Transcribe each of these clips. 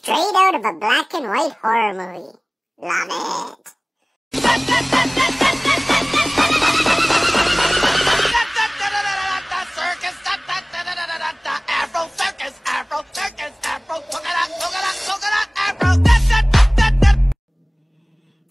Straight out of a black and white horror movie. Love it.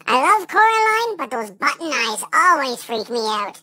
I love Coraline, but those button eyes always freak me out.